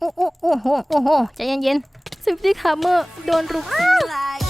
โอ้โอ้โอ้โหโอ้โหใจเย็นๆซิฟตี้คาร์เมอร์โดนรุก like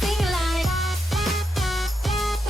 sing like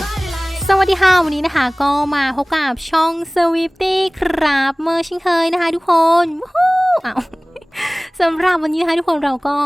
body like สวัสดีค่ะ วันนี้นะคะก็มาพบกับช่อง s w i f t y ครับเมื่อชิงเคยนะคะทุกคนวู้ฮู้อ้าว สำหรับวันนี้นะคะทุกคนเราก็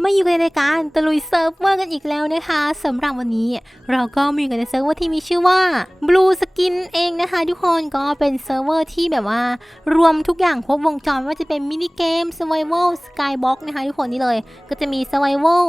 ไมาอยู่กันในการตะลุยเซิร์ฟเวอร์กันอีกแล้วนะคะสำหรับวันนี้เราก็มาอยู่กันในเซิร์ฟเวอร์ที่มีชื่อว่า Blue Skin เองนะคะ ทุกคนก็เป็นเซิร์ฟเวอร์ที่แบบว่า รวมทุกอย่างครบวงจรว่าจะเป็นมินิเกม Survival Skybox นะคะทุกคนนี่เลย ก็จะมี Survival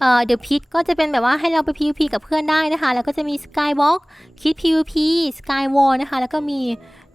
เอ่อ The Pit ก็จะเป็นแบบว่าให้เราไป PVP กับเพื่อนได้นะคะ แล้วก็จะมี Skybox คิด PVP Skywall นะคะ แล้วก็มี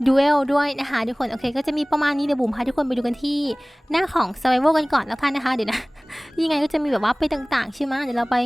ดูเอลด้วยนะคะทุกคน โอเค ก็จะมีประมาณนี้เดี๋ยวบุ๋มพาทุกคนไปดูกันที่หน้าของ Survival กันก่อนแล้วกันนะคะ เดี๋ยวนะ ยังไงก็จะมีแบบว่าไปต่างๆ ใช่ไหมเดี๋ยวเราไป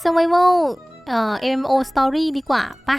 Survival เอ่อ MMO Story ดีกว่าปะ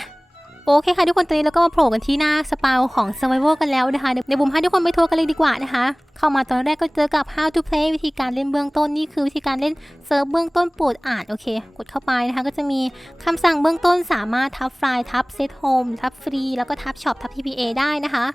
โอเคค่ะทุกคนตอนนี้เราก็มาโผล่กันที่หน้าสปาวของ Survival กันแล้วนะคะเดี๋ยวบุ๋มพาทุกคนไปทัวร์กันเลยดีกว่านะคะ เข้ามาตอนแรกก็เจอกับ How to Play วิธีการเล่นเบื้องต้นนี่คือวิธีการเล่นเซิร์ฟเบื้องต้นโปรดอ่านโอเค กดเข้าไปนะคะก็จะมีคำสั่งเบื้องต้นสามารถทับไฟล์ทับเซตโฮมทับฟรีแล้วก็ทับช็อปทับ TPA ได้นะคะ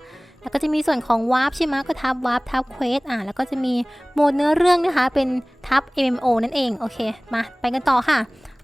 แล้วก็จะมีส่วนของวาร์ปใช่ไหมก็ทับวาร์ปทับเควสอ่าแล้วก็จะมีโหมดเนื้อเรื่องนะคะ เป็นทับ MMO นั่นเองโอเค มาไปกันต่อค่ะ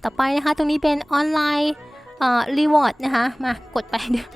ต่อไปนะคะ ตรงนี้เป็นออนไลน์ เอ่อรีวอร์ดนะคะ มากดไปเดี๋ยว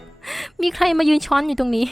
มีใครมายืนช้อนอยู่ตรงนี้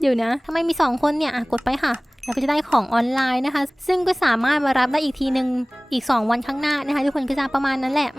เดี๋ยวนะทำไมมีสองคนเนี่ยอะกดไปค่ะแล้วก็จะได้ของออนไลน์นะคะ ซึ่งก็สามารถมารับได้อีกทีหนึ่งอีก 2 วันข้างหน้านะคะทุกคนก็จะประมาณนั้นแหละ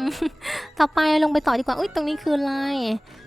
ต่อไปลงไปต่อดีกว่า อุ้ยตรงนี้คืออะไร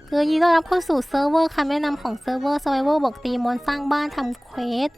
คือยินดีต้อนรับเข้าสู่เซิร์ฟเวอร์คำแนะนำของเซิร์ฟเวอร์ Survivor บอกตีมอนสร้างบ้านทำเควส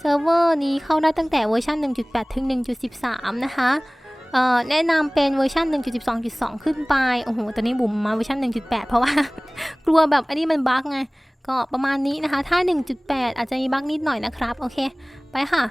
เซิร์ฟเวอร์นี้เข้าได้ตั้งแต่เวอร์ชัน1.8 ถึง 1.13 นะคะ อ่อแนะนำเป็นเวอร์ชัน1.12.2 ขึ้นไป โอ้โห ตอนนี้บุ๋มมาเวอร์ชัน1.8 เพราะว่า กลัวแบบอันนี้มันบั๊กไง ก็ประมาณนี้นะคะ ถ้า 1.8 อาจจะมีบั๊กนิดหน่อยนะครับ โอเค ไปค่ะ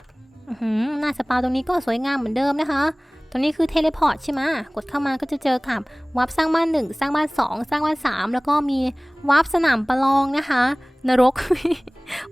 หือหน้าสปาตรงนี้ก็สวยงามเหมือนเดิมนะคะ ตรงนี้คือเทเลพอร์ตใช่ไหมกดเข้ามาก็จะเจอกับวาร์ปสร้างบ้าน 1 สร้างบ้าน 2 สร้างบ้าน 3 แล้วก็มีวาร์ปสนามประลองนะคะ นรก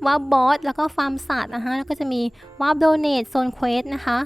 วาร์ปบอส แล้วก็ฟาร์มสัตว์นะคะ แล้วก็จะมีวาร์ปโดเนทโซนเควสนะคะ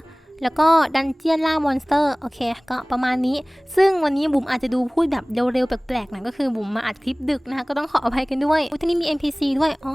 แล้วก็ดันเจียนล่ามอนสเตอร์โอเค ก็ประมาณนี้ ซึ่งวันนี้บุ๋มอาจจะดูพูดแบบเร็วๆแปลกๆหน่อยก็คือบุ๋มมาอัดคลิปดึกนะคะก็ต้องขออภัยกันด้วยอุ๊ยที่นี่มี NPC ด้วยอ๋อ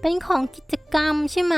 เป็นของกิจกรรมใช่ไหม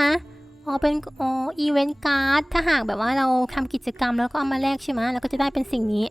อ๋อเป็นอ๋ออีเวนต์การ์ดถ้าหากแบบว่าเราทำกิจกรรมแล้วก็เอามาแลกใช่ไหมแล้วก็จะได้เป็นสิ่งนี้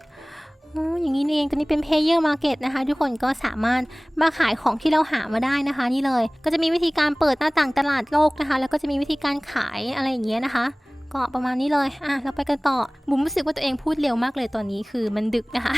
อ๋ออย่างนี้นี่เองตัวนี้เป็น Player Market นะคะ ทุกคนก็สามารถมาขายของที่เราหามาได้นะคะ นี่เลย ก็จะมีวิธีการเปิดหน้าต่างตลาดโลกนะคะ แล้วก็จะมีวิธีการขายอะไรอย่างเงี้ยนะคะ ก็ประมาณนี้เลย อะ เราไปกันต่อ บุ๋มรู้สึกว่าตัวเองพูดเร็วมากเลยตอนนี้คือมันดึกนะคะ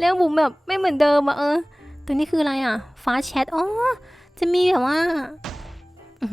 แล้วบุ๋มแบบไม่เหมือนเดิมอะเออ ตัวนี้คืออะไรอะฟ้าแชท อ๋อ จะมีแบบว่าอื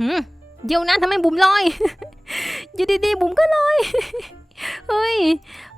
เดี๋ยวนะทำไมบุ๋มลอย อยู่ดีๆบุ๋มก็ลอย เฮ้ย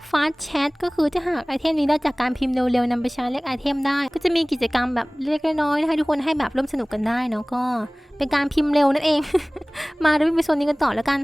ฟาสแชทก็คือจะหากไอเทมนี้ได้จากการพิมพ์เร็วๆนำไปใช้เลือกไอเทมได้ ก็จะมีกิจกรรมแบบเล็กๆน้อยๆนะคะทุกคนให้แบบร่วมสนุกกันได้เนาะก็ เป็นการพิมพ์เร็วนั่นเอง มาเดี๋ยวไปโซนนี้กันต่อแล้วกัน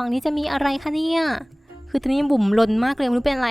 ฝั่งนี้จะมีอะไรคะเนี่ย คือตอนนี้บุ๋มลนมากเลยไม่รู้เป็นอะไร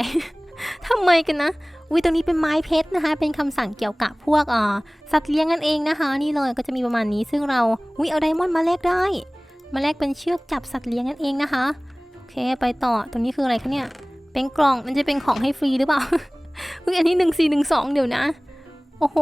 ทำไมกันนะอุ้ยตรงนี้เป็นไม้เพชรนะคะ เป็นคำสั่งเกี่ยวกับพวกอ่อสัตว์เลี้ยงนั่นเองนะคะ นี่เลยก็จะมีประมาณนี้ ซึ่งเราอุ้ยเอาไดมอนด์มาแลกได้ มาแลกเป็นเชือกจับสัตว์เลี้ยงนั่นเองนะคะ โอเค ไปต่อ ตรงนี้คืออะไรคะเนี่ย เป็นกล่อง มันจะเป็นของให้ฟรีหรือเปล่าเฮ้ยอันนี้หนึ่งสี่หนึ่งสองเดี๋ยวนะ โอ้โห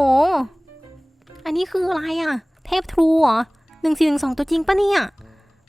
อันนี้คืออะไรอะ เทพทรูเหรอหนึ่งสี่หนึ่งสองตัวจริงปะเนี่ย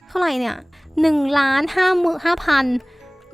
เท่าไหร่เนี่ย หนึ่งล้านห้าหมื่นห้าพัน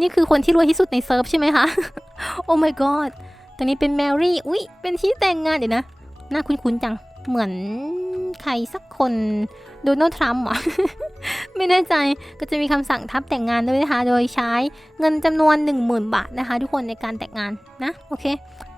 นี่คือคนที่รวยที่สุดในเซิร์ฟใช่ไหมคะ โอ้ my god ตอนนี้เป็นแมรี่ อุ๊ยเป็นที่แต่งงานเดี๋ยวนะน้าคุ้นๆจัง เหมือนใครสักคนโดนัลด์ทรัมป์เหรอไม่แน่ใจ ก็จะมีคำสั่งทับแต่งงานด้วยนะคะ โดยใช้เงินจำนวน 10,000 บาทนะคะ ทุกคนในการแต่งงานนะ โอเค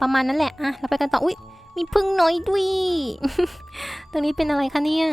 ประมาณนั้นแหละ อะ เราไปกันต่อ อุ๊ยมีพึ่งน้อยด้วย ตรงนี้เป็นอะไรคะเนี่ย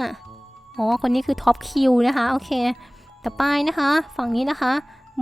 อ๋อ คนนี้คือท็อปคิวนะคะ โอเค ต่อไปนะคะ ฝั่งนี้นะคะ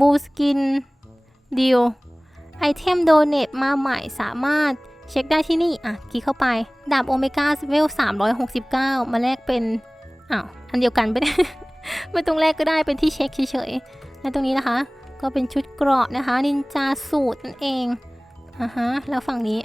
บูสกินดีลไอเทมโดเน e มาใหม่สามารถเช็คได้ที่นี่ อะคลิกเข้าไป ดาบโอเมก้าเวล 369 มาแลกเป็น อ้าว อันเดียวกันไปได้ ไม่ต้องแลกก็ได้เป็นที่เช็คเฉยๆ และตรงนี้นะคะ ก็เป็นชุดเกราะนะคะ นินจาสูตรนั่นเองอ่าฮะ แล้วฝั่งนี้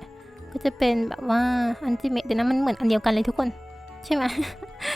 ก็จะเป็นแบบว่าอันติเมตเดี๋ยวนะมันเหมือนอันเดียวกันเลยทุกคน ใช่ไหม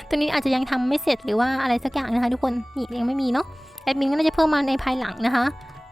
ตัวนี้อาจจะยังทำไม่เสร็จหรือว่าอะไรสักอย่างนะคะ ทุกคนนี่ยังไม่มีเนาะแอดมินก็น่าจะเพิ่มมาในภายหลังนะคะ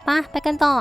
ไปไปกันต่อ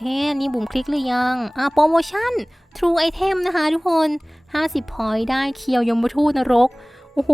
เฮ้นี่บุ๋มคลิกหรือยัง อ่าโปรโมชั่น True Item นะคะทุกคน 50พอยต์ได้เคียวยมทูตนรก โอ้โห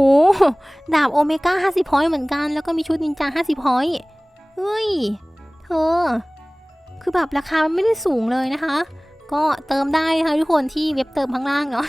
ดาบโอเมก้า50พอยต์เหมือนกัน แล้วก็มีชุดนินจา50พอยต์เฮ้ย เธอ คือแบบราคามันไม่ได้สูงเลยนะคะ ก็เติมได้นะคะทุกคนที่เว็บเติมข้างล่างเนาะ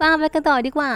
ว่าไปกันต่อดีกว่า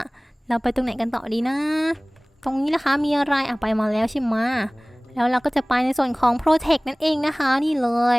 เราไปตรงไหนกันต่อดีนะ ตรงนี้นะคะมีอะไรอะไปมาแล้วใช่ไหมแล้วเราก็จะไปในส่วนของ Protect นั่นเองนะคะ นี่เลย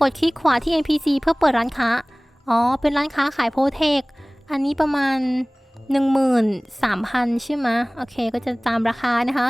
กดคลิกขวาที่ NPC เพื่อเปิดร้านค้า อ๋อ เป็นร้านค้าขาย Protect อันนี้ประมาณ 13,000 ใช่ไหมโอเค ก็จะตามราคานะคะ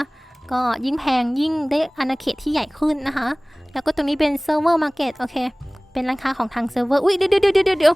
ก็ยิ่งแพงยิ่งได้อาณาเขตที่ใหญ่ขึ้นนะคะ แล้วก็ตรงนี้เป็น Server Market โอเค เป็นร้านค้าของทางเซิร์ฟเวอร์ อุ้ยเดี๋ยวเดี๋ยวเดี๋ยวเดี๋ยว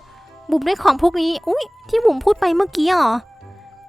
บุ๋มได้ของพวกนี้ อุ้ยที่บุ๋มพูดไปเมื่อกี้เหรอ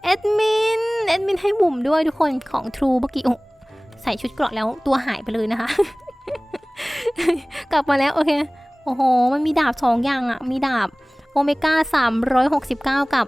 แอดมินแอดมินให้บุ๋มด้วยทุกคนของ True เมื่อกี้ใส่ชุดเกราะแล้วตัวหายไปเลยนะคะ กลับมาแล้วโอเค โอ้โห มันมีดาบสองอย่างอะมีดาบโอเมก้า 369 กับ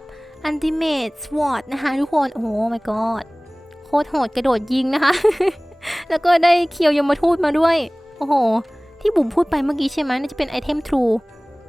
Ultimate Sword นะคะทุกคน โอ้โห my god โคตรโหดกระโดดยิงนะคะ แล้วก็ได้เคียวยมทูตมาด้วย โอ้โห ที่บุ๋มพูดไปเมื่อกี้ใช่ไหมน่าจะเป็นไอเทม True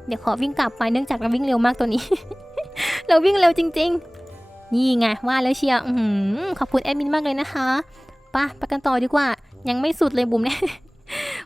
เดี๋ยวขอวิ่งกลับไปเนื่องจากเราวิ่งเร็วมากตัวนี้ เราวิ่งเร็วจริง ๆ นี่ไงว่าแล้วเชียร์ขอบคุณแอดมินมากเลยนะคะไปไปกันต่อดีกว่า ยังไม่สุดเลยบุ๋มเนี่ย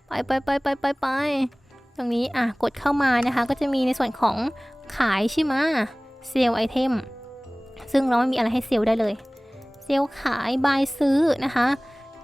ไปไปไปไปไปไปตรงนี้อะกดเข้ามานะคะ ก็จะมีในส่วนของขายใช่ไหมเซลไอเทมซึ่งเราไม่มีอะไรให้เซลได้เลย เซลขายบายซื้อนะคะ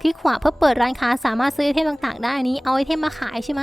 คลิกขวาเพื่อเปิดร้านค้าสามารถซื้อไอเทมต่างๆ ได้นี้เอาไอเทมมาขายใช่ไหม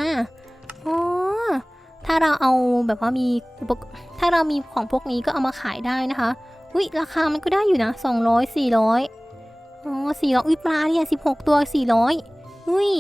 อ๋อถ้าเราเอาแบบว่ามีถ้าเรามีของพวกนี้ก็เอามาขายได้นะคะ อุ้ยราคามันก็ได้อยู่นะ200 400อ๋อ400อุ้ยปลาเนี่ย16ตัว400อุ้ย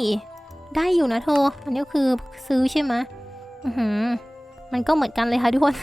ได้อยู่นะเธออันนี้คือซื้อใช่ไหมอือหือมันก็เหมือนกันเลยค่ะทุกคน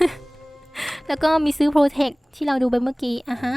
แล้วก็มีซื้อ Protect ที่เราดูไปเมื่อกี้อะฮะ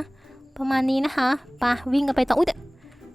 ประมาณนี้นะคะปะวิ่งกันไปต่ออุ้ยแต่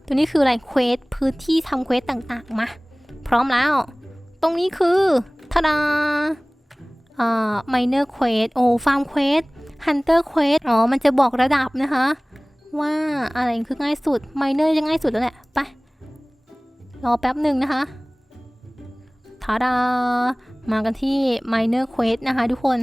ตัวนี้คืออะไรเควสพื้นที่ทำเควสต่างๆ มา พร้อมแล้ว ตรงนี้คือทาดาอ่า minor quest โอ้ farm quest hunter quest อ๋อ มันจะบอกระดับนะคะ ว่าอะไรคือง่ายสุด minor จะง่ายสุดแล้วแหละ ไป รอแป๊บหนึ่งนะคะทาดา มากันที่ minor quest นะคะทุกคน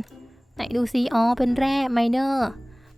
ไหนดูซิ อ๋อ เป็นแร่ minor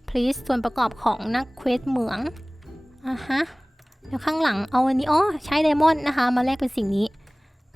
please ส่วนประกอบของนักเควสเหมืองอะฮะแล้วข้างหลังเอาอันนี้อ๋อใช้ไดมอนด์นะคะ มาแลกเป็นสิ่งนี้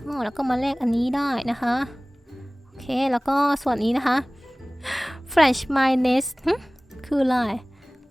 อ๋อแล้วก็มาแลกอันนี้ได้นะคะโอเคแล้วก็ส่วนนี้นะคะ Flash My Nest คืออะไร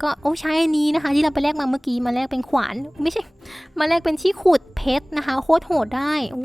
ก็โอ้ใช้อันนี้นะคะ ที่เราไปแลกมาเมื่อกี้ มาแลกเป็นขวาน ไม่ใช่ มาแลกเป็นที่ขุดเพชรนะคะ โคตรโหดได้ โอ้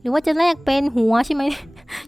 หรือว่าจะแลกเป็นหัวใช่ไหม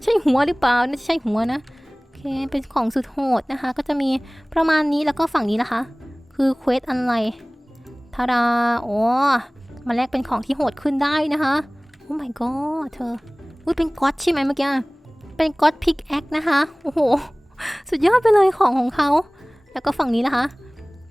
ใช่หัวหรือเปล่าน่าจะใช่หัวนะ โอเค เป็นของสุดโหดนะคะ ก็จะมีประมาณนี้แล้วก็ฝั่งนี้นะคะ คือเควสอะไรทาดาโอ้มาแลกเป็นของที่โหดขึ้นได้นะคะ โอ้ my god เธออุ้ยเป็นก๊อตใช่ไหมเมื่อกี้ เป็นก๊อตพิกแอคนะคะ โอ้โห สุดยอดไปเลยของของเขา แล้วก็ฝั่งนี้นะคะ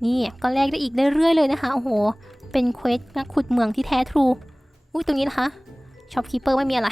นี่ก็แลกได้อีกเรื่อยๆเลยนะคะ โอ้โห เป็นเควสนักขุดเมืองที่แท้ทรู อุ้ยตรงนี้นะคะช็อปคีเปอร์ไม่มีอะไร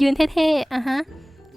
ยืนเท่ๆอะฮะ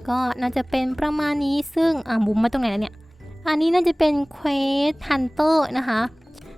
ก็น่าจะเป็นประมาณนี้ซึ่ง อะบุ๋มมาตรงไหนแล้วเนี่ย อันนี้น่าจะเป็นเควสฮันเตอร์นะคะ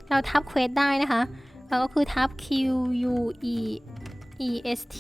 เราทับเควสได้นะคะ แล้วก็คือทับ Q U E E S T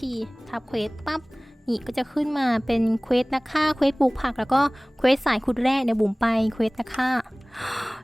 ทับเควสปั๊บ นี่ก็จะขึ้นมาเป็นเควสนักฆ่าเควสปลูกผัก แล้วก็เควสสายขุดแร่เดี๋ยวบุ๋มไปเควสนักฆ่า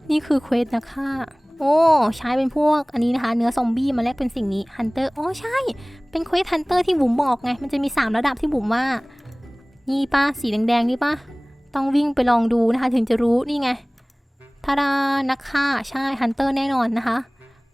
นี่คือเควสนักฆ่า โอ้ใช้เป็นพวกอันนี้นะคะ เนื้อซอมบี้มาแลกเป็นสิ่งนี้ฮันเตอร์อ๋อใช่ เป็นเควสฮันเตอร์ที่บุ๋มบอกไง มันจะมี 3 ระดับที่บุ๋มว่า นี่ป้าสีแดงๆนี่ป้าต้องวิ่งไปลองดูนะคะ ถึงจะรู้นี่ไงทาดานักฆ่าใช่ฮันเตอร์แน่นอนนะคะ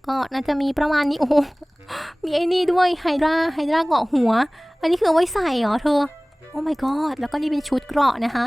ก็น่าจะมีประมาณนี้โอ้มีไอ้นี่ด้วยไฮดราไฮดราเกาะหัว อันนี้คือไว้ใส่เหรอเธอ โอ้ my god แล้วก็นี่เป็นชุดเกราะนะคะ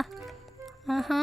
อ่าฮะ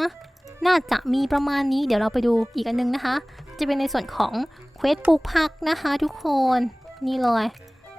น่าจะมีประมาณนี้เดี๋ยวเราไปดูอีกอันนึงนะคะ จะเป็นในส่วนของเควสปลูกผักนะคะทุกคนนี่เลย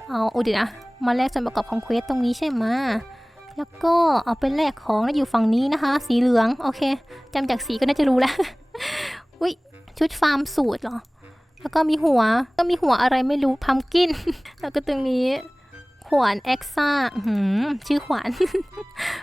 เอาโอ้เดี๋ยวนะมาแลกส่วนประกอบของเควสตรงนี้ใช่ไหมแล้วก็เอาเป็นแลกของแล้วอยู่ฝั่งนี้นะคะ สีเหลืองโอเคจำจากสีก็น่าจะรู้แล้วอุ้ยชุดฟาร์มสูตรเหรอ แล้วก็มีหัวก็มีหัวอะไรไม่รู้พัมกิน แล้วก็ตรงนี้ ขวานเอ็กซ่าชื่อขวาน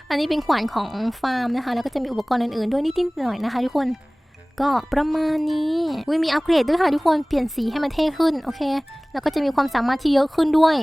อันนี้เป็นขวานของฟาร์มนะคะ แล้วก็จะมีอุปกรณ์อื่นๆ ด้วยนิดๆหน่อยนะคะทุกคน ก็ประมาณนี้วิมีอัปเกรดด้วยค่ะทุกคน เปลี่ยนสีให้มันเท่ขึ้น โอเค แล้วก็จะมีความสามารถที่เยอะขึ้นด้วย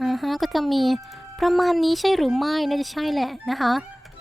อ่าฮะ ก็จะมีประมาณนี้ใช่หรือไม่ น่าจะใช่แหละนะคะ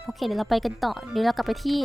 โอเค เดี๋ยวเราไปกันต่อ เดี๋ยวเรากลับไปที่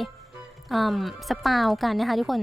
สปาวกันนะคะทุกคน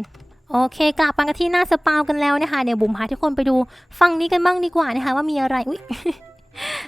โอเคกลับมากันที่หน้าสปาวกันแล้วนะคะเดี๋ยวบุ๋มพาทุกคนไปดูฝั่งนี้กันบ้างดีกว่านะคะว่ามีอะไรอุ๊ย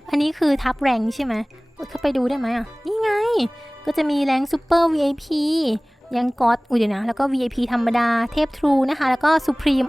อันนี้คือทับแรงใช่ไหมกดเข้าไปดูได้ไหมอะ นี่ไง ก็จะมีแรงซูเปอร์ VIP ยังก็อดอุ้ยเดี๋ยวนะ แล้วก็ VIP ธรรมดา เทพทรูนะคะ แล้วก็สุพรีม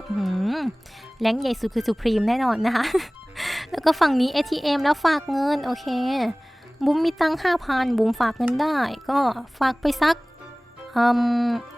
แรงใหญ่สุดคือสุพรีมแน่นอนนะคะ แล้วก็ฝั่งนี้ ATM แล้วฝากเงิน โอเค บุ้มมีตังค์ห้าพันบุ้มฝากเงินได้ ก็ฝากไปสัก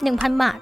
หนึ่งพันบาท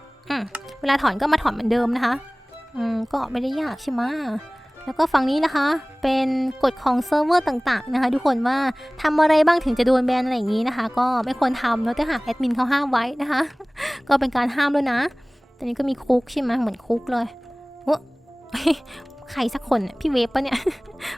เวลาถอนก็มาถอนเหมือนเดิมนะคะ อืม ก็ไม่ได้ยากใช่ไหม แล้วก็ฝั่งนี้นะคะ เป็นกฎของเซิร์ฟเวอร์ต่าง ๆ นะคะ ทุกคนว่าทำอะไรบ้างถึงจะโดนแบนอะไรอย่างนี้นะคะ ก็ไม่ควรทำแล้วแต่หากแอดมินเขาห้ามไว้นะคะ ก็เป็นการห้ามด้วยนะตอนนี้ก็มีคุกใช่ไหมเหมือนคุกเลยโอ้ใครสักคนพี่เวฟปะเนี่ย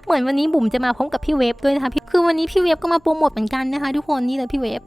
เหมือนวันนี้บุ๋มจะมาพร้อมกับพี่เวฟด้วยนะคะคือวันนี้พี่เวฟก็มาโปรโมทเหมือนกันนะคะ ทุกคนนี่เลยพี่เวฟ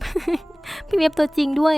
พี่เวฟตัวจริงด้วย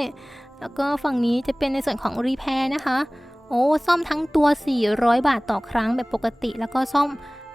แล้วก็ฝั่งนี้จะเป็นในส่วนของรีแพร์นะคะ โอ้ซ่อมทั้งตัว 400 บาทต่อครั้งแบบปกติ แล้วก็ซ่อม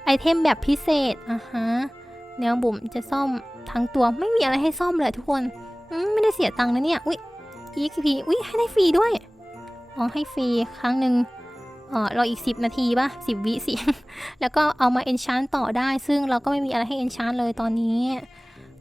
ไอเทมแบบพิเศษอะฮะแนวบุ๋มจะซ่อมทั้งตัวไม่มีอะไรให้ซ่อมเลยทุกคนอืมไม่ได้เสียตังค์นะเนี่ย อุ้ย EXP อุ้ยให้ได้ฟรีด้วยอ๋อให้ฟรีครั้งหนึ่งเออรออีก 10 นาทีป่ะ 10 วิสิ แล้วก็เอามา enchant ต่อได้ ซึ่งเราก็ไม่มีอะไรให้ enchant เลยตอนนี้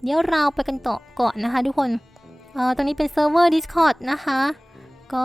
เดี๋ยวเราไปกันต่อก่อนนะคะทุกคน เออตอนนี้เป็นเซิร์ฟเวอร์ Discord นะคะ ก็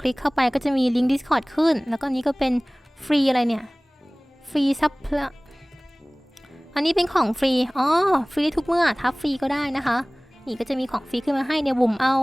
คลิกเข้าไปก็จะมีลิงก์ Discord ขึ้น แล้วก็นี้ก็เป็นฟรีอะไรเนี่ย ฟรีซับเพลอันนี้เป็นของฟรี อ๋อ ฟรีทุกเมื่อ ทับฟรีก็ได้นะคะ นี่ก็จะมีของฟรีขึ้นมาให้เดี๋ยบุ๋มเอา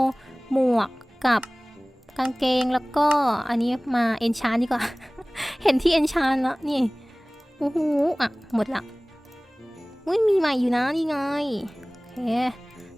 หมวกกับกางเกงแล้วก็อันนี้มาเอนชานดีกว่า เห็นที่เอนชานแล้วนี่โอ้โหอะ หมดละอุ้ยมีใหม่อยู่นะนี่ไง โอเค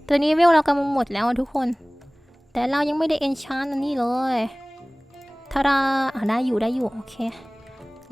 ตัวนี้เวลเรากำลังหมดแล้วทุกคน แต่เรายังไม่ได้เอนชานอันนี้เลย ทาราอะได้อยู่ได้อยู่โอเค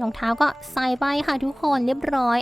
รองเท้าก็ใส่ไปค่ะทุกคนเรียบร้อย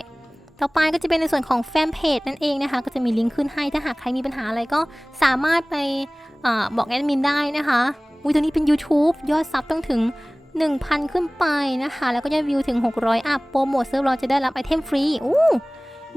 ต่อไปก็จะเป็นในส่วนของแฟนเพจนั่นเองนะคะ ก็จะมีลิงก์ขึ้นให้ถ้าหากใครมีปัญหาอะไรก็สามารถไปอบอกแอดมินได้นะคะอุ้ยตัวนี้เป็น YouTube ยอดซับต้องถึง 1,000 ขึ้นไปนะคะ แล้วก็ยอดวิวถึง 600 อัพโปรโมทเซิร์ฟเราจะได้รับไอเทมฟรีอู้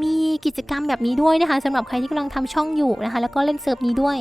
มีกิจกรรมแบบนี้ด้วยนะคะสำหรับใครที่กำลังทำช่องอยู่นะคะ แล้วก็เล่นเซิร์ฟนี้ด้วย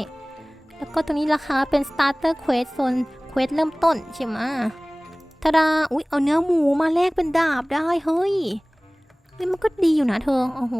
แล้วก็ตัวนี้ราคาเป็น starter quest โซน quest เริ่มต้นใช่ไหมทาดา อุ้ยเอาเนื้อหมูมาแลกเป็นดาบได้เฮ้ยเฮ้ยมันก็ดีอยู่นะเธอ โอ้โห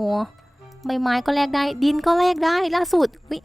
ใบไม้ก็แลกได้ ดินก็แลกได้ ล่าสุดวิ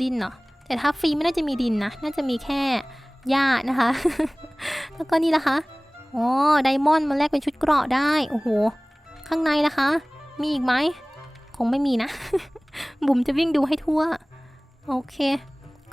ดินเนาะแต่ถ้าฟรีไม่น่าจะมีดินนะ น่าจะมีแค่หญ้านะคะ แล้วก็นี่ละคะอ๋อไดมอนด์มันแลกเป็นชุดเกราะได้ โอ้โห ข้างในละคะ มีอีกไหม คงไม่มีนะ บุ๋มจะวิ่งดูให้ทั่ว โอเค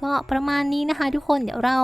ก็ประมาณนี้นะคะทุกคน เดี๋ยวเรา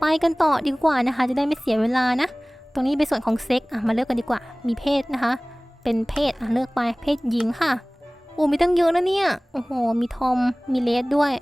ไปกันต่อดีกว่านะคะ จะได้ไม่เสียเวลานะ ตรงนี้เป็นส่วนของเซ็กอะมาเลือกกันดีกว่า มีเพศนะคะ เป็นเพศอะเลือกไปเพศหญิงค่ะโอ้มีตั้งเยอะนะเนี่ยโอ้โหมีทอมมีเลสด้วย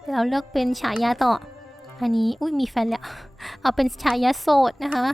เดี๋ยวเราเลือกเป็นฉายาต่อ อันนี้อุ้ยมีแฟนแล้ว เอาเป็นฉายาโสดนะคะ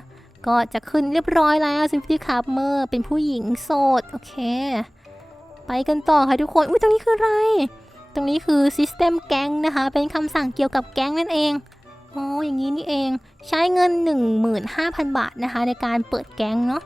ก็จะขึ้นเรียบร้อยแล้วซิมพิคาร์เมอร์เป็นผู้หญิงโสดโอเค ไปกันต่อค่ะทุกคนอุ้ยตรงนี้คืออะไร ตรงนี้คือ System แก๊งนะคะ เป็นคำสั่งเกี่ยวกับแก๊งนั่นเอง อ๋ออย่างนี้นี่เองใช้เงิน 15,000 บาทนะคะ ในการเปิดแก๊งเนาะ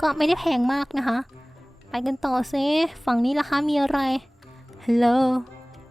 ก็ไม่ได้แพงมากนะคะ ไปกันต่อเซฝั่งนี้ล่ะคะมีอะไร Hello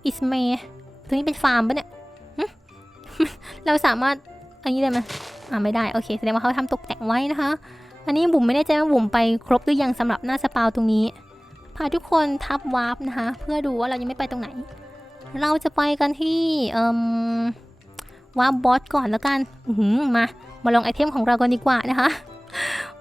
it's me ตัวนี้เป็นฟาร์มปะเนี่ยเราสามารถอันนี้ได้ไหมอ่าไม่ได้โอเคแสดงว่าเขาทำตกแต่งไว้นะคะ อันนี้บุ๋มไม่แน่ใจว่าบุ๋มไปครบหรือยังสำหรับหน้าสปาวตรงนี้ พาทุกคนทับวาร์ปนะคะ เพื่อดูว่าเรายังไม่ไปตรงไหน เราจะไปกันที่เอ่ม ว่าบอสก่อนแล้วกันมา มาลองไอเทมของเรากันดีกว่านะคะ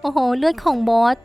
โอ้โห เลือดของบอส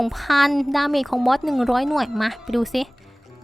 2,000 ดาเมจของบอส100 หน่วย มา ไปดูซิ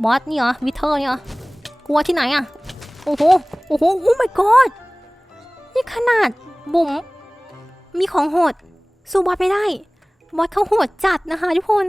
บอสนี่เหรอ วิเทอร์นี่เหรอ กลัวที่ไหนอะโอ้โห โอ้โห โอ้ my god นี่ขนาดบุ๋มมีของโหด สู้บอสไม่ได้ บอสเขาโหดจัดนะคะทุกคน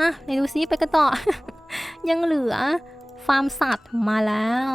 นะไหนดูซิไปกันต่อ ยังเหลือฟาร์มสัตว์มาแล้ว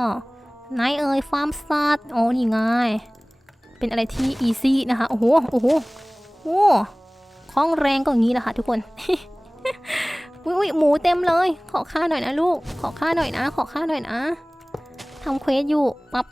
ไหนเอ่ยฟาร์มสัตว์โอ้นี่ไงเป็นอะไรที่อีซี่นะคะ โอ้โห โอ้โหโอ้คล้องแรงก็อย่างนี้แหละค่ะทุกคนอุ้ยหมูเต็มเลย ขอค่าหน่อยนะลูก ขอค่าหน่อยนะ ขอค่าหน่อยนะทำเควสอยู่ปั๊บ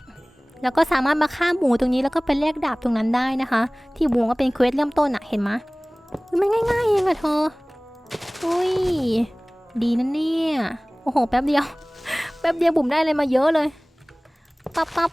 แล้วก็สามารถมาฆ่าหมูตรงนี้แล้วก็ไปแลกดาบตรงนั้นได้นะคะ ที่หมูก็เป็นเควสเริ่มต้นอะเห็นไหมมันง่ายๆเองอะเธออุ้ยดีนะเนี่ย โอ้โห แป๊บเดียว แป๊บเดียวบุ๋มได้อะไรมาเยอะเลย ปั๊บปั๊บ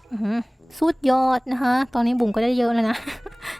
สุดยอดนะคะ ตอนนี้บุ๋มก็ได้เยอะแล้วนะ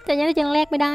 แต่ยังยังแลกไม่ได้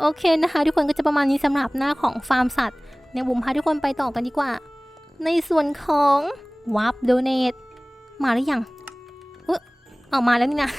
โอเคนะคะ ทุกคนก็จะประมาณนี้สำหรับหน้าของฟาร์มสัตว์เนี่ยบุ๋มพาทุกคนไปต่อกันดีกว่า ในส่วนของวับโดเนตมาหรือยังเออเอามาแล้วนี่นะ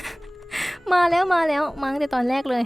มาแล้วมาแล้วมาตั้งแต่ตอนแรกเลย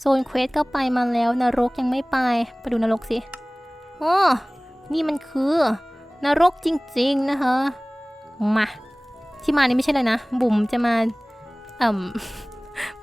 โซนเควสก็ไปมาแล้วนรกยังไม่ไป ไปดูนรกสิอ๋อนี่มันคือนรกจริง ๆ นะคะ มา ที่มานี่ไม่ใช่เลยนะ บุ๋มจะมาเอ่ม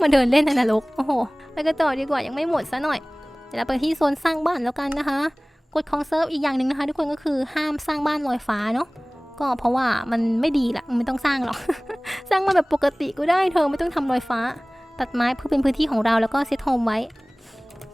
มาเดินเล่นในนรกโอ้โหไปกันต่อดีกว่ายังไม่หมดซะหน่อยเดี๋ยวเราไปที่โซนสร้างบ้านแล้วกันนะคะกฎของเซิร์ฟอีกอย่างหนึ่งนะคะ ทุกคนก็คือห้ามสร้างบ้านลอยฟ้าเนาะก็เพราะว่ามันไม่ดีแหละไม่ต้องสร้างหรอก สร้างมาแบบปกติก็ได้เธอไม่ต้องทำลอยฟ้า ตัดไม้เพื่อเป็นพื้นที่ของเราแล้วก็เซตโฮมไว้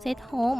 เซตโฮม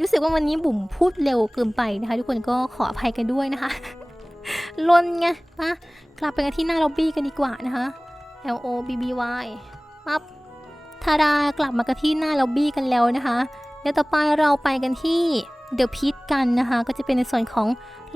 รู้สึกว่าวันนี้บุ๋มพูดเร็วเกินไปนะคะ ทุกคนก็ขออภัยกันด้วยนะคะ ลนไงปะกลับไปกันที่หน้าล็อบบี้กันดีกว่านะคะ L O B B Y ปั๊บทาดากลับมากันที่หน้าล็อบบี้กันแล้วนะคะ เดี๋ยวต่อไปเราไปกันที่เดอะพิทกันนะคะ ก็จะเป็นในส่วนของ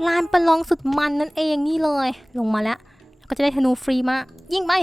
ลานประลองสุดมันนั่นเองนี่เลย ลงมาแล้วแล้วก็จะได้ธนูฟรีมายิงไป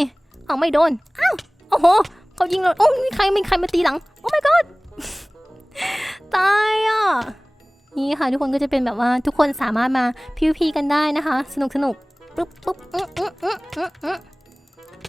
เอาไม่โดนอ้าวโอ้โหเขายิงเราโอ้มีใครมีใครมาตีหลังโอ้ my god ตายอะ นี่ค่ะทุกคนก็จะเป็นแบบว่าทุกคนสามารถมาพิวพีกันได้นะคะ สนุกสนุกปุ๊บปุ๊บอื้ออื้ออื้ออื้ออื้อ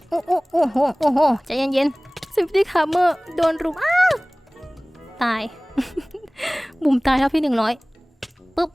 โอ้โอ้โอ้โหโอ้โหใจเย็นๆสิบตี้คาเมอร์โดนรุมอ้าวตาย บุ่มตายแล้วพี่หนึ่งร้อยปุ๊บ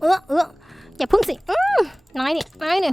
เออเอออย่าพึ่งสิอืมนายนี่นายนี่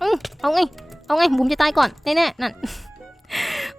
อืมเอาไงเอาไงบุ๋มจะตายก่อนแน่ๆนั่น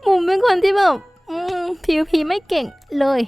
บุ๋มเป็นคนที่แบบอืมพีพีไม่เก่งเลย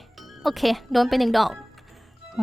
โอเค โดนไปหนึ่งดอก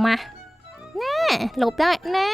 มา แน่หลบได้แน่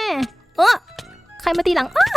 เออใครมาตีหลังอ้า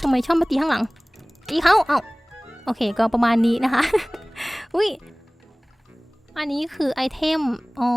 ทำไมชอบมาตีข้างหลังตีเขาเอ้าโอเคก็ประมาณนี้นะคะ อุ้ยอันนี้คือไอเทม อ๋อ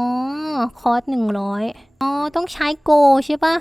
คอสหนึ่งร้อยอ๋อ ต้องใช้โกใช่ปะ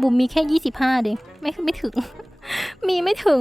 บุ๋มมีแค่ยี่สิบห้าเองไม่ไม่ถึง มีไม่ถึง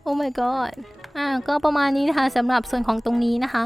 โอ้ my god อ่า ก็ประมาณนี้นะคะสำหรับส่วนของตรงนี้นะคะ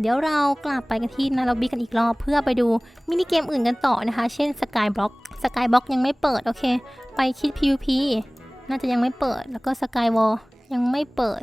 เดี๋ยวเรากลับไปกันที่นาล็อบบี้กันอีกรอบเพื่อไปดูมินิเกมอื่นกันต่อนะคะ เช่นสกายบล็อกสกายบล็อกยังไม่เปิดโอเค ไปคิด PVP น่าจะยังไม่เปิดแล้วก็สกายวอลยังไม่เปิด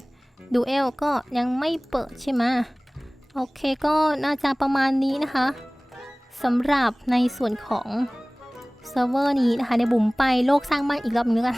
ดูเอลก็ยังไม่เปิดใช่ไหมโอเคก็น่าจะประมาณนี้นะคะสำหรับในส่วนของเซิร์ฟเวอร์นี้นะคะในบุ๋มไปโลกสร้างบ้านอีกรอบนึงแล้วกัน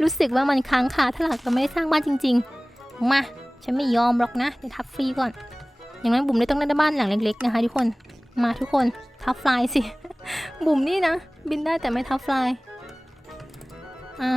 รู้สึกว่ามันค้างคาถ้าหากเราไม่ได้สร้างบ้านจริง ๆ มา ฉันไม่ยอมหรอกนะเดี๋ยวทับฟรีก่อน อย่างนั้นบุ๋มเลยต้องได้บ้านหลังเล็กๆนะคะทุกคน มาทุกคนทับฟลายสิ บุ๋มนี่นะ บินได้แต่ไม่ทับฟลาย อะ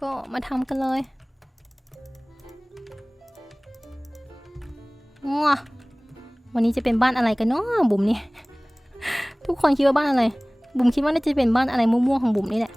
ก็มาทำกันเลยงัววันนี้จะเป็นบ้านอะไรกันเนาะบุ๋มนี่ ทุกคนคิดว่าบ้านอะไร บุ๋มคิดว่าน่าจะเป็นบ้านอะไรม่วงๆของบุ๋มนี่แหละ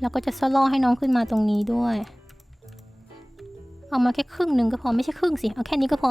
แล้วก็จะสล่อให้น้องขึ้นมาตรงนี้ด้วย เอามาแค่ครึ่งหนึ่งก็พอไม่ใช่ครึ่งสิเอาแค่นี้ก็พอ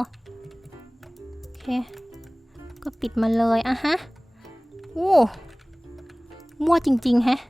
โอเคก็ปิดมาเลยอะฮะโอ้มั่วจริงๆแฮะ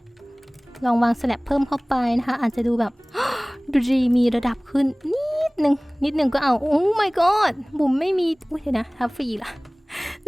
ลองวางสแลบเพิ่มเข้าไปนะคะ อาจจะดูแบบดูดีมีระดับขึ้นนิดหนึ่งนิดหนึ่งก็เอาโอ้ my god บุ๋มไม่มีอุ้ยเดี๋ยวนะทับฟรีละ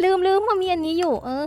ลืมลืมว่ามีอันนี้อยู่เออ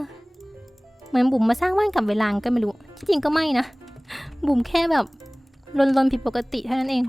เหมือนบุ๋มมาสร้างบ้านกับเวลาก็ไม่รู้จริงก็ไม่นะบุ๋มแค่แบบลนๆผิดปกติเท่านั้นเอง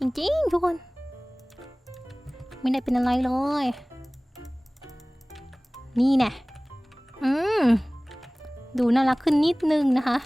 จริงๆ ทุกคน ไม่ได้เป็นอะไรเลย นี่แน่อืม ดูน่ารักขึ้นนิดนึงนะคะ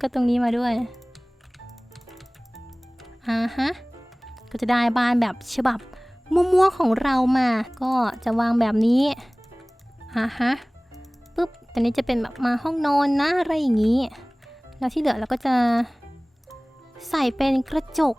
ก็ตรงนี้มาด้วยอ่าฮะ ก็จะได้บ้านแบบฉบับมั่วๆของเรามา ก็จะวางแบบนี้อ่าฮะปุ๊บตอนนี้จะเป็นแบบมาห้องนอนนะอะไรอย่างนี้ แล้วที่เหลือเราก็จะใส่เป็นกระจก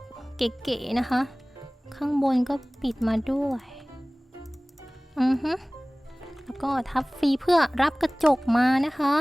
เก๋ๆนะคะ ข้างบนก็ปิดมาด้วย อือฮึแล้วก็ทับฟรีเพื่อรับกระจกมานะคะ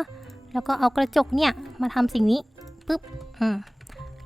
แล้วก็เอากระจกเนี่ยมาทำสิ่งนี้ปุ๊บอืม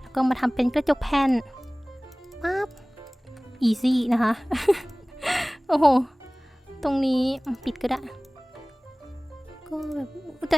แล้วก็มาทำเป็นกระจกแผ่นปั๊บอีซี่นะคะ โอ้โห ตรงนี้ปิดก็ได้ ก็แบบอุ้ยใจ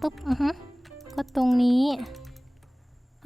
ปุ๊บอือฮึก็ตรงนี้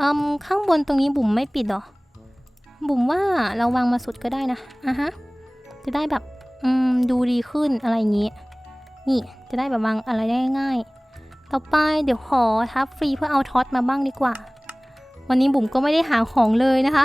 อืมข้างบนตรงนี้บุ๋มไม่ปิดหรอ บุ๋มว่าเราวางมาสุดก็ได้นะอะฮะ จะได้แบบอืมดูดีขึ้นอะไรอย่างงี้ นี่จะได้แบบวางอะไรได้ง่าย ต่อไปเดี๋ยวขอทับฟรีเพื่อเอาท็อตมาบ้างดีกว่า วันนี้บุ๋มก็ไม่ได้หาของเลยนะคะ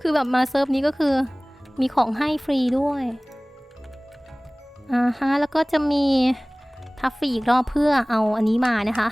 คือแบบมาเซิร์ฟนี้ก็คือ มีของให้ฟรีด้วยอ่าฮะแล้วก็จะมีทัฟฟี่อีกรอบเพื่อเอาอันนี้มานะคะ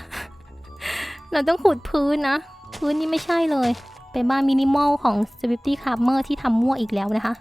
เราต้องขุดพื้นนะ พื้นนี่ไม่ใช่เลย เป็นบ้านมินิมอลของ s w i f t y c a r m e r ที่ทำมั่วอีกแล้วนะคะ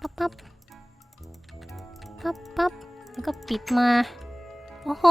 ปั๊บปั๊บปั๊บปั๊บแล้วก็ปิดมา โอ้โห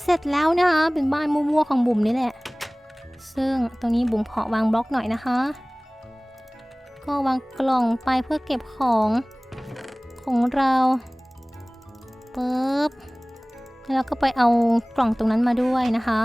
เสร็จแล้วนะคะ เป็นบ้านมั่วๆของบุ๋มนี่แหละ ซึ่งตรงนี้บุ๋มขอวางบล็อกหน่อยนะคะ ก็วางกล่องไปเพื่อเก็บของของเราปึ๊บแล้วก็ไปเอากล่องตรงนั้นมาด้วยนะคะ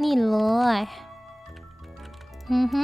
นี่เลยอือฮึ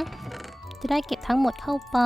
จะได้เก็บทั้งหมดเข้าไป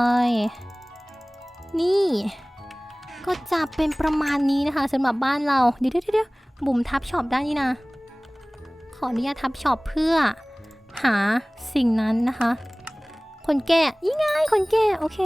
นี่ ก็จะเป็นประมาณนี้นะคะสำหรับบ้านเราเดี๋ยวเดี๋ยวเดี๋ยวบุ๋มทับช็อปได้นี่นะ ขออนุญาตทับช็อปเพื่อหาสิ่งนั้นนะคะ คนแก่ยี่ง่ายคนแก่โอเค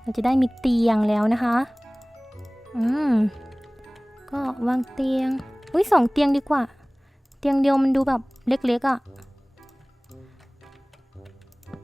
เราจะได้มีเตียงแล้วนะคะ อืม ก็วางเตียง อุ้ยสองเตียงดีกว่า เตียงเดียวมันดูแบบ เล็กๆอะ่ะ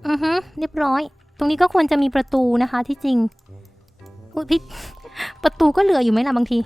อือฮึเรียบร้อย ตรงนี้ก็ควรจะมีประตูนะคะที่จริงอุ้ยพี่ประตูก็เหลืออยู่ไหมล่ะบางที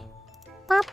ปั๊บ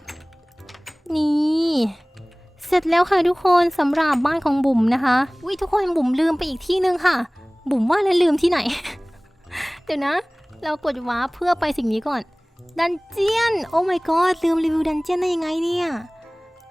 นี่เสร็จแล้วค่ะทุกคนสำหรับบ้านของบุ๋มนะคะอุ้ยทุกคนบุ๋มลืมไปอีกที่นึงค่ะ บุ๋มว่าแล้วลืมที่ไหน เดี๋ยวนะ เรากดว้าเพื่อไปสิ่งนี้ก่อน ดันเจียน โอ้ my god ลืมรีวิวดันเจียนได้ยังไงเนี่ย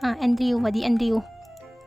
อะแอนดริวสวัสดีแอนดริว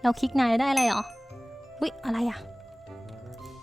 เราคลิกนายได้อะไรเหรอวิอะไรอะ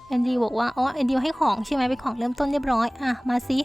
แอนดริวบอกว่าอ๋อแอนดริวให้ของใช่ไหมเป็นของเริ่มต้นเรียบร้อยอะมาสิ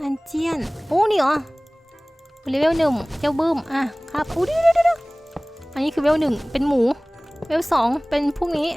ดันเจียนโอ้นี่เหรอเลเวลหนึ่งเจ้าบึ้มอะครับอู้ดี๋ยวเดี๋ยวเดี๋ยวอันนี้คือเวลหนึ่งเป็นหมูเวลสองเป็นพวกนี้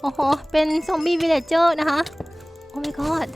โอ้โหเป็นซอมบี้วิลเลจเจอร์นะคะโอ้ my god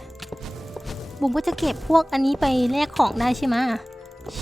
บุ๋มก็จะเก็บพวกอันนี้ไปแลกของได้ใช่ไหม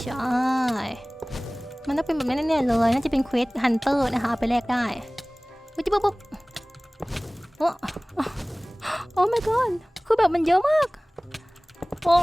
ใช่ มันต้องเป็นแบบนั้นแน่ๆเลย น่าจะเป็นเควสฮันเตอร์นะคะ เอาไปแลกได้ปุ๊บปุ๊บปุ๊บโอ้โอ้ my god คือแบบมันเยอะมาก โอ้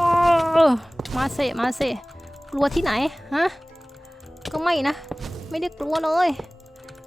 มาเสมาเสกลัวที่ไหน ฮะ ก็ไม่นะ ไม่ได้กลัวเลย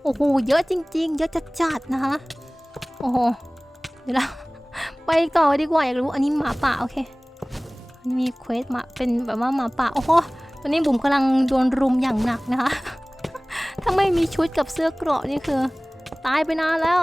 โอ้โห เยอะจริง ๆ เยอะจัดๆนะคะ โอ้โห เดี๋ยวเราไปต่อดีกว่า อยากรู้ อันนี้หมาป่า โอเคอันนี้มีเควสมาเป็นแบบว่าหมาป่า โอ้โห ตอนนี้บุ๋มกำลังโดนรุมอย่างหนักนะคะ ถ้าไม่มีชุดกับเสื้อเกราะนี่คือ ตายไปนานแล้ว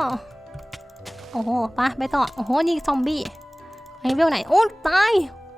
โอ้โหไปไปต่อ โอ้โห นี่ซอมบี้ไอ้เวลไหน โอ้ ตาย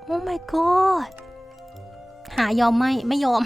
โอ้ my god หายอมไม่ไม่ยอม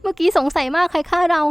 เมื่อกี้สงสัยมากใครฆ่าเรา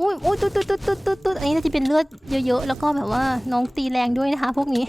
อุ้ยอุ้ยตุ๊ดตุ๊ดตุ๊ดตุ๊ดตุ๊ดตุ๊ดอันนี้น่าจะเป็นเลือดเยอะๆ แล้วก็แบบว่าน้องตีแรงด้วยนะคะ พวกนี้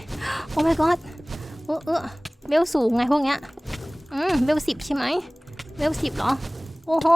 โอ้ my god เออเออเวลสูงไงพวกเนี้ย อืม เวลสิบใช่ไหม เวลสิบเหรอ โอ้โห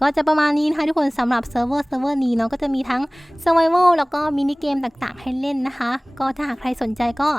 ก็จะประมาณนี้นะคะทุกคนสำหรับเซิร์ฟเวอร์เซิร์ฟเวอร์นี้เนาะก็จะมีทั้ง Survival แล้วก็มินิเกมต่างๆ ให้เล่นนะคะ ก็ถ้าหากใครสนใจก็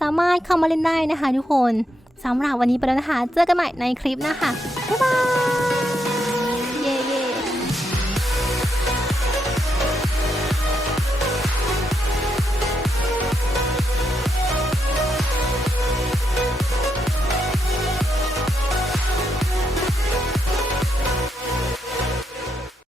สามารถเข้ามาเล่นได้นะคะทุกคนสำหรับวันนี้ไปแล้วนะคะ เจอกันใหม่ในคลิปหน้าค่ะบ๊ายบาย